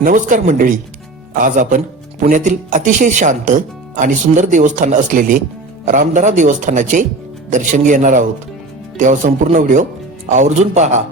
नमस्कार मंडळी. आज आपण पुण्यातील अतिशय शांत आणि सुंदर देवस्थान असलेले रामदरा देवस्थानाचे दर्शन घेणार आहोत. तेव्हा संपूर्ण व्हिडिओ आवर्जून पहा.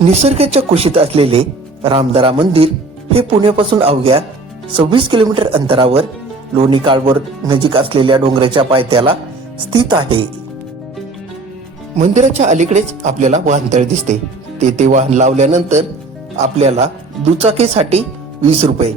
निसर्गाच्या कुशीत असलेले रामदरा मंदिर हे पुण्यापासून अवघ्या सव्वीस किलोमीटर अंतरावर लोणी काळवर नजीक असलेल्या डोंगराच्या पायथ्याला स्थित आहे. मंदिराच्या अलीकडेच आपल्याला वाहनतळ दिसते. तेथे वाहन लावल्यानंतर आपल्याला दुचाकीसाठी वीस रुपये.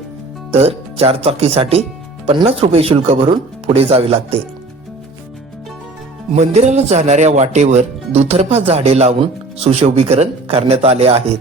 तर चारचाकीसाठी पन्नास रुपये शुल्क भरून पुढे जावे लागते. मंदिराला जाणाऱ्या वाटेवर दुतर्फा झाडे लावून सुशोभीकरण करण्यात आले आहेत.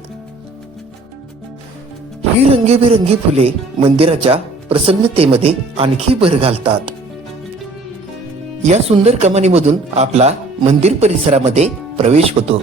ही रंगीबेरंगी फुले मंदिराच्या प्रसन्नतेमध्ये आणखी भर घालतात. या सुंदर कमानीमधून आपला मंदिर परिसरामध्ये प्रवेश होतो.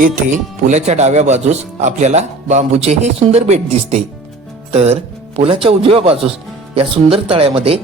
येथे पुलाच्या डाव्या बाजूस आपल्याला बांबूचे हे सुंदर बेट दिसते. तर पुलाच्या उजव्या बाजूस या सुंदर तळ्यामध्ये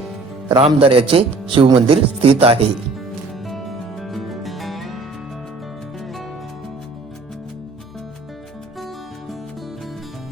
रामदऱ्याचे शिवमंदिर स्थित आहे.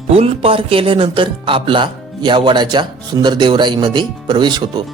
पूल पार केल्यानंतर आपला या वडाच्या सुंदर देवराईमध्ये प्रवेश होतो.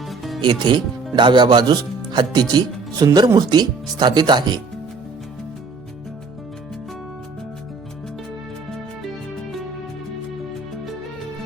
येथे डाव्या बाजूस हत्तीची सुंदर मूर्ती स्थापित आहे.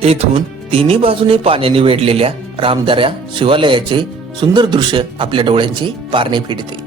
येथून तिन्ही बाजूने पाण्याने वेढलेल्या रामदऱ्या शिवालयाचे सुंदर दृश्य आपल्या डोळ्यांची पारणे फिडते.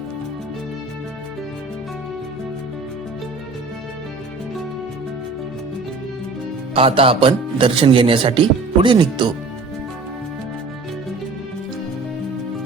आता आपण दर्शन घेण्यासाठी पुढे निघतो.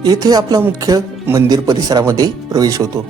येथे आपला मुख्य मंदिर परिसरामध्ये प्रवेश होतो.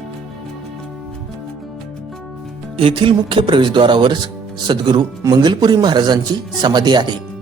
येथील मुख्य प्रवेशद्वारावर सद्गुरू मंगलपुरी महाराजांची समाधी आहे.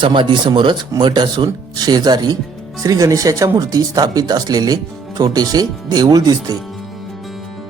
समाधीसमोरच मठ असून शेजारी श्री गणेशाच्या मूर्ती स्थापित असलेले छोटेसे देऊळ दिसते.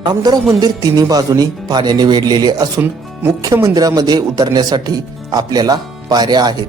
रामदरा मंदिर तिन्ही बाजूनी पाण्याने वेढलेले असून मुख्य मंदिरामध्ये उतरण्यासाठी आपल्याला पायऱ्या आहेत.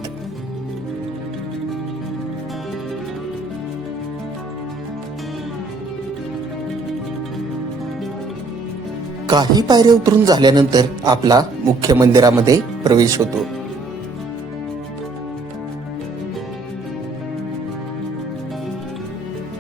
काही पायऱ्या उतरून झाल्यानंतर आपला मुख्य मंदिरामध्ये प्रवेश होतो.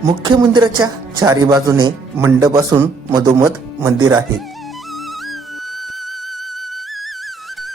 मुख्य मंदिराच्या चारी बाजूने मंडप असून मधोमध मंदिर आहे.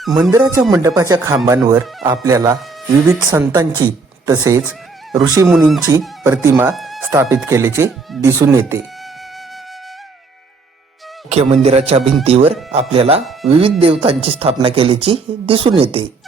मंदिराच्या मंडपाच्या खांबांवर आपल्याला विविध संतांची तसेच ऋषीमुनींची प्रतिमा स्थापित केल्याचे दिसून येते. मुख्य मंदिराच्या भिंतीवर आपल्याला विविध देवतांची स्थापना केल्याची दिसून येते.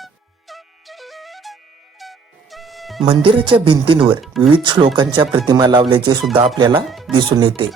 मंदिराच्या भिंतींवर विविध श्लोकांच्या प्रतिमा लावल्याचे सुद्धा आपल्याला दिसून येते.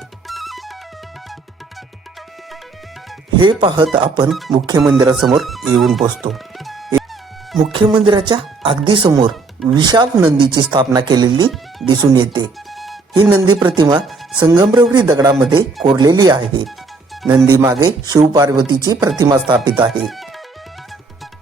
हे पाहत आपण मुख्य मंदिरासमोर येऊन पोचतो मुख्य मंदिराच्या अगदी समोर विशाल नंदीची स्थापना केलेली दिसून येते. ही नंदी प्रतिमा संगमरवरी दगडामध्ये कोरलेली आहे. नंदी मागे शिवपार्वतीची प्रतिमा स्थापित आहे.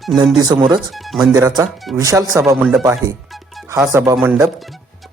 नंदी समोरच मंदिराचा विशाल सभा मंडप आहे. हा सभा मंडप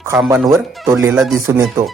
खांबांवर तोडलेला दिसून येतो.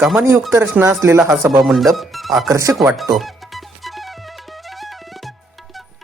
कमानीयुक्त रचना असलेला हा सभा मंडप आकर्षक वाटतो.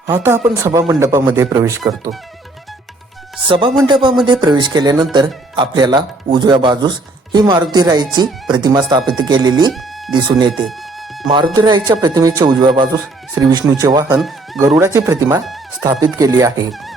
आता आपण सभा मंडपामध्ये प्रवेश करतो. सभा मंडपामध्ये प्रवेश केल्यानंतर आपल्याला उजव्या बाजूस ही मारुती राईची प्रतिमा स्थापित केलेली दिसून येते. मारुती राईच्या प्रतिमेच्या उजव्या बाजूस श्री विष्णूचे वाहन गरुडाची प्रतिमा स्थापित केली आहे.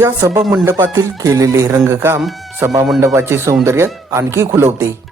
या सभा मंडपातील केलेले रंगकाम सभा मंडपाचे सौंदर्य आणखी खुलवते.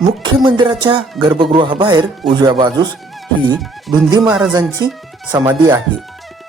मुख्य मंदिराच्या गर्भगृहाबाहेर उजव्या बाजूस ही धुंदी महाराजांची समाधी आहे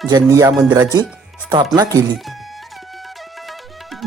ज्यांनी या मंदिराची स्थापना केली.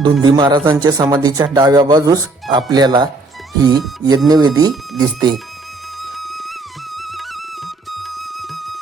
धुंदी महाराजांच्या समाधीच्या डाव्या बाजूस आपल्याला ही यज्ञवेदी दिसते.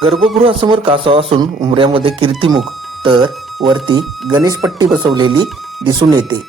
गर्भगृहासमोर कासव असून उमऱ्यामध्ये कीर्तिमुख तर वरती गणेशपट्टी बसवलेली दिसून येते.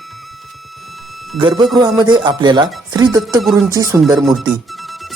गर्भगृहामध्ये आपल्याला श्री दत्तगुरूंची सुंदर मूर्ती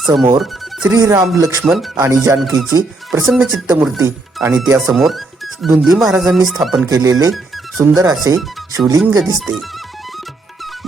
समोर श्री राम लक्ष्मण आणि जानकीची प्रसन्न चित्त मूर्ती आणि त्यासमोर धुंदी महाराजांनी स्थापन केलेले सुंदर असे शिवलिंग दिसते.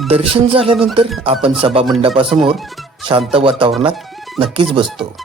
दर्शन झाल्यानंतर आपण सभा मंडपासमोर शांत वातावरणात नक्कीच बसतो.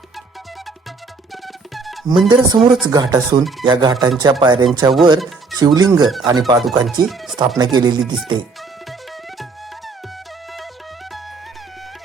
मंदिरासमोरच घाट असून या घाटांच्या पायऱ्यांच्या वर शिवलिंग आणि पादुकांची स्थापना केलेली दिसते.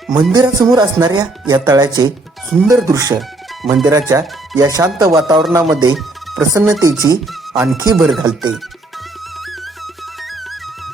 मंदिरासमोर असणाऱ्या या तळ्याचे सुंदर दृश्य मंदिराच्या या शांत वातावरणामध्ये प्रसन्नतेची आणखी भर घालते.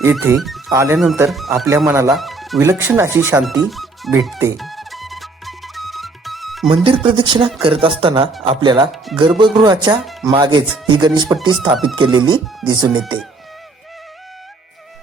येथे आल्यानंतर आपल्या मनाला विलक्षण अशी शांती भेटते. मंदिर प्रदक्षिणा करत असताना आपल्याला गर्भगृहाच्या मागेच ही गणेशपट्टी स्थापित केलेली दिसून येते.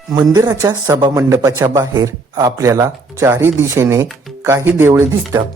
मंदिराच्या सभा मंडपाच्या बाहेर आपल्याला चारही दिशेने काही देवळे दिसतात.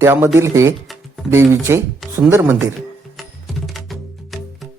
त्यामधील हे देवीचे सुंदर मंदिर.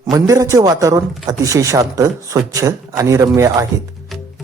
मंदिराचे वातावरण अतिशय शांत स्वच्छ आणि रम्य आहेत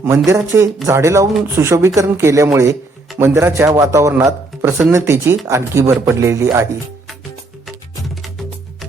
मंदिराचे झाडे लावून सुशोभीकरण केल्यामुळे मंदिराच्या वातावरणात प्रसन्नतेची आणखी भर पडलेली आहे.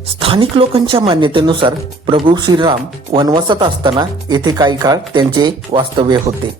स्थानिक लोकांच्या मान्यतेनुसार प्रभू श्रीराम वनवासात असताना येथे काही काळ त्यांचे वास्तव्य होते.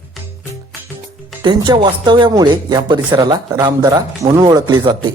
त्यांच्या वास्तव्यामुळे या परिसराला रामदरा म्हणून ओळखले जाते.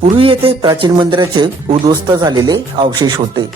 पूर्वी येथे प्राचीन मंदिराचे उद्ध्वस्त झालेले अवशेष होते.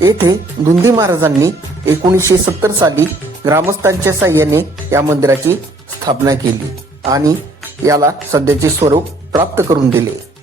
येथे धुंदी महाराजांनी एकोणीसशे सत्तर साली ग्रामस्थांच्या साह्याने या मंदिराची स्थापना केली आणि याला सध्याचे स्वरूप प्राप्त करून दिले.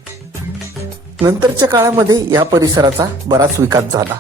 नंतरच्या काळामध्ये या परिसराचा बराच विकास झाला.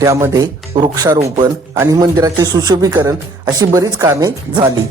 त्यामध्ये वृक्षारोपण आणि मंदिराचे सुशोभीकरण अशी बरीच कामे झाली.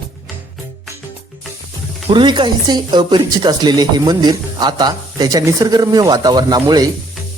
पूर्वी काहीसे अपरिचित असलेले हे मंदिर आता त्याच्या निसर्गरम्य वातावरणामुळे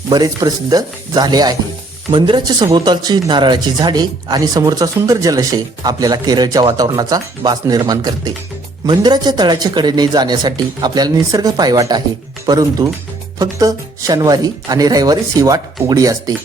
बरेच प्रसिद्ध झाले आहे. मंदिराच्या सभोवतालची नारळाची झाडे आणि समोरचा सुंदर जलाशय आपल्याला केरळच्या वातावरणाचा भास निर्माण करते. मंदिराच्या तळाच्या कडेने जाण्यासाठी आपल्याला निसर्ग पायवाट आहे. परंतु फक्त शनिवारी आणि रविवारीच ही वाट उघडी असते.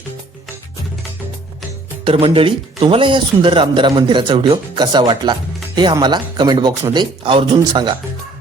तर मंडळी तुम्हाला या सुंदर रामदरा मंदिराचा व्हिडिओ कसा वाटला हे आम्हाला कमेंट बॉक्समध्ये आवर्जून सांगा.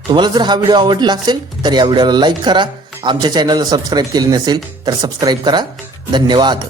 तुम्हाला जर हा व्हिडिओ आवडला असेल तर या व्हिडिओला लाईक करा. आमच्या चॅनलला सबस्क्राईब केले नसेल तर सबस्क्राईब करा. धन्यवाद.